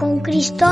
con Cristo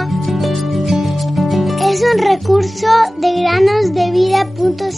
es un recurso de granosdevida.cl.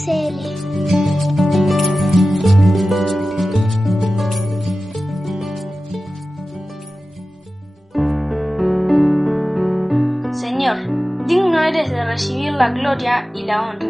Señor, digno eres de recibir la gloria y la honra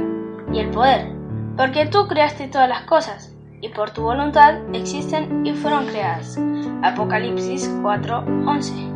y el poder, porque tú creaste todas las cosas y por tu voluntad existen y fueron creadas. Apocalipsis 4:11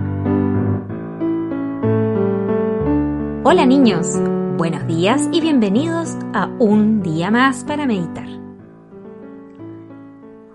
Hola niños, buenos días y bienvenidos a un día más para meditar.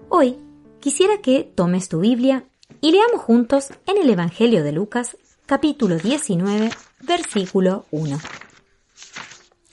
Hoy quisiera que tomes tu Biblia y leamos juntos en el Evangelio de Lucas, capítulo 19, versículo 1.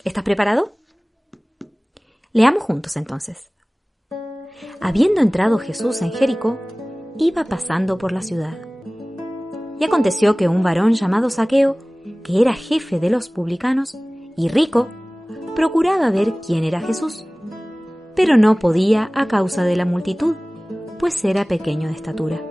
¿Estás preparado? Leamos juntos entonces. Habiendo entrado Jesús en Jericó, iba pasando por la ciudad. Y aconteció que un varón llamado Saqueo, que era jefe de los publicanos y rico, procuraba ver quién era Jesús, pero no podía a causa de la multitud, pues era pequeño de estatura.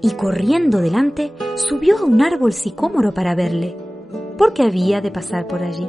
Y corriendo delante, subió a un árbol sicómoro para verle, porque había de pasar por allí.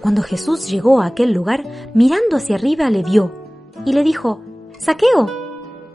Cuando Jesús llegó a aquel lugar, mirando hacia arriba le vio y le dijo, Saqueo,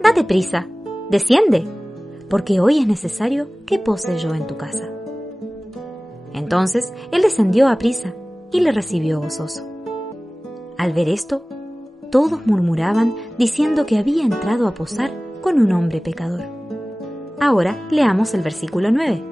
date prisa, desciende, porque hoy es necesario que pose yo en tu casa. Entonces él descendió a prisa y le recibió gozoso. Al ver esto, todos murmuraban diciendo que había entrado a posar con un hombre pecador. Ahora leamos el versículo 9.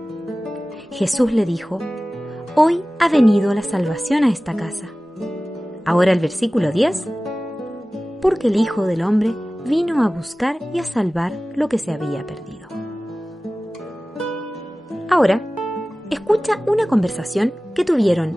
Jesús le dijo, Hoy ha venido la salvación a esta casa. Ahora el versículo 10. Porque el Hijo del Hombre vino a buscar y a salvar lo que se había perdido. Ahora escucha una conversación que tuvieron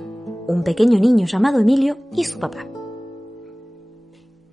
un pequeño niño llamado Emilio y su papá.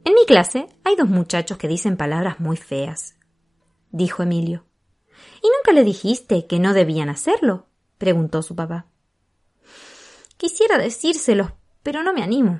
En mi clase hay dos muchachos que dicen palabras muy feas, dijo Emilio. ¿Y nunca le dijiste que no debían hacerlo? preguntó su papá. Quisiera decírselos, pero no me animo.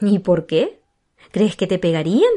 ¿Y por qué? ¿Crees que te pegarían?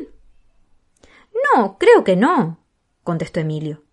No, creo que no, contestó Emilio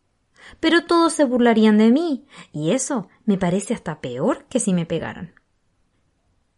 pero todos se burlarían de mí, y eso me parece hasta peor que si me pegaran.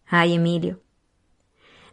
Ay, Emilio,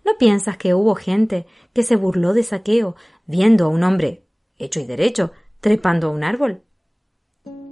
¿no piensas que hubo gente que se burló de saqueo viendo a un hombre hecho y derecho trepando a un árbol?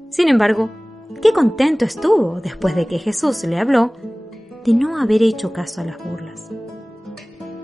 Sin embargo, qué contento estuvo después de que Jesús le habló de no haber hecho caso a las burlas.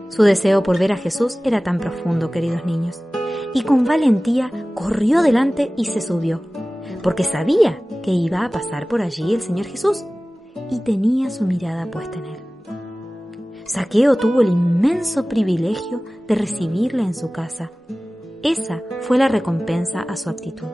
Su deseo por ver a Jesús era tan profundo, queridos niños, y con valentía corrió delante y se subió, porque sabía que iba a pasar por allí el Señor Jesús y tenía su mirada puesta en él. Saqueo tuvo el inmenso privilegio de recibirle en su casa. Esa fue la recompensa a su actitud.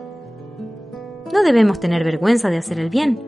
No debemos tener vergüenza de hacer el bien,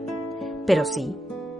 pero sí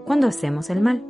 cuando hacemos el mal.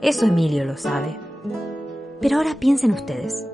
Eso Emilio lo sabe. Pero ahora piensen ustedes,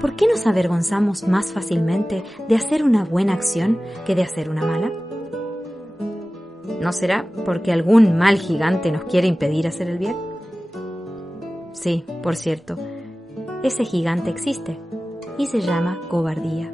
¿por qué nos avergonzamos más fácilmente de hacer una buena acción que de hacer una mala? ¿No será porque algún mal gigante nos quiere impedir hacer el bien? Sí, por cierto, ese gigante existe y se llama cobardía.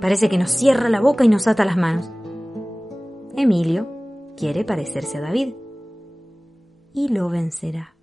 Parece que nos cierra la boca y nos ata las manos. Emilio quiere parecerse a David y lo vencerá.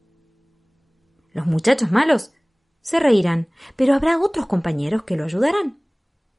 Los muchachos malos se reirán, pero habrá otros compañeros que lo ayudarán.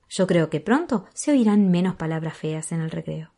Yo creo que pronto se oirán menos palabras feas en el recreo.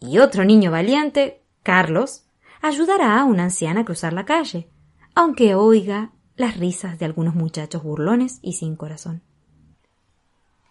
Y otro niño valiente, Carlos, ayudará a una anciana a cruzar la calle, aunque oiga las risas de algunos muchachos burlones y sin corazón.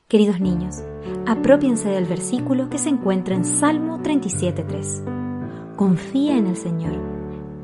Queridos niños, apropiense del versículo que se encuentra en Salmo 37.3. Confía en el Señor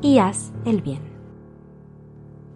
y haz el bien.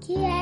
Quiero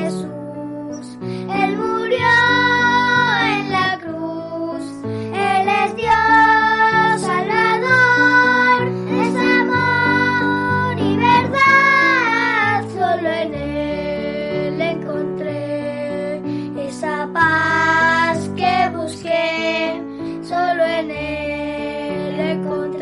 con él,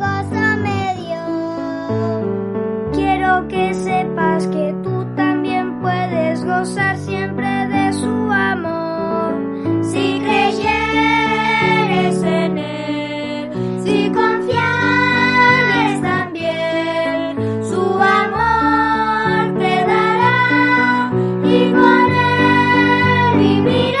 we meet